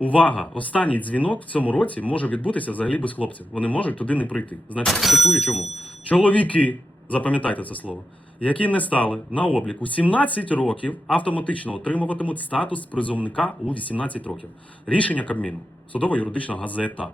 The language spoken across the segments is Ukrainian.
Увага! Останній дзвінок в цьому році може відбутися взагалі без хлопців. Вони можуть туди не прийти. Значить, цитую чому. Чоловіки, запам'ятайте це слово, які не стали на обліку 17 років, автоматично отримуватимуть статус призовника у 18 років. Рішення Кабміну, судово-юридична газета.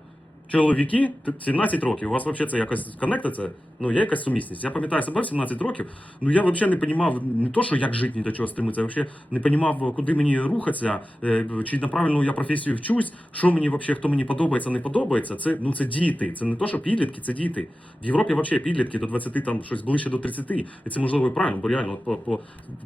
Чоловіки, 17 років. У вас взагалі це якось коннектиться? Ну, є якась сумісність. Я пам'ятаю себе в 17 років. Ну я взагалі не розумів не то, що як жити, ні до чого стримитися, я взагалі не розумів, куди мені рухатися, е, чи на правильну я професію вчусь, що мені взагалі, хто мені подобається, не подобається. Це ну це діти. Це не то, що підлітки, це діти. В Європі взагалі підлітки до 20, там щось ближче до 30. І це можливо і правильно, бо реально по, по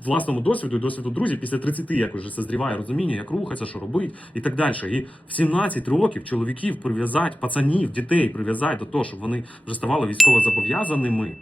власному досвіду і досвіду друзів після 30 якось вже созріває розуміння, як рухатися, що робити і так далі. І в 17 років чоловіків прив'язати, пацанів, дітей прив'язати до того, щоб вони вже ставали військово зобов'язаними.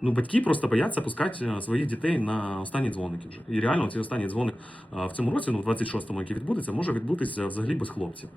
Ну, батьки просто бояться пускати е, своїх дітей на останні дзвоники вже. І реально цей останній дзвоник е, в цьому році, ну в 26-му, який відбудеться, може відбутися взагалі без хлопців.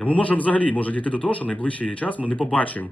І Ми можемо взагалі може дійти до того, що найближчий час ми не побачимо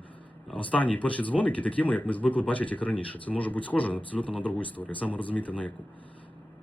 останні перші дзвоники такими, як ми звикли бачити їх раніше. Це може бути схоже абсолютно на другу історію, саме розуміти на яку.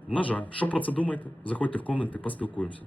На жаль, що про це думаєте? Заходьте в коменти, поспілкуємося.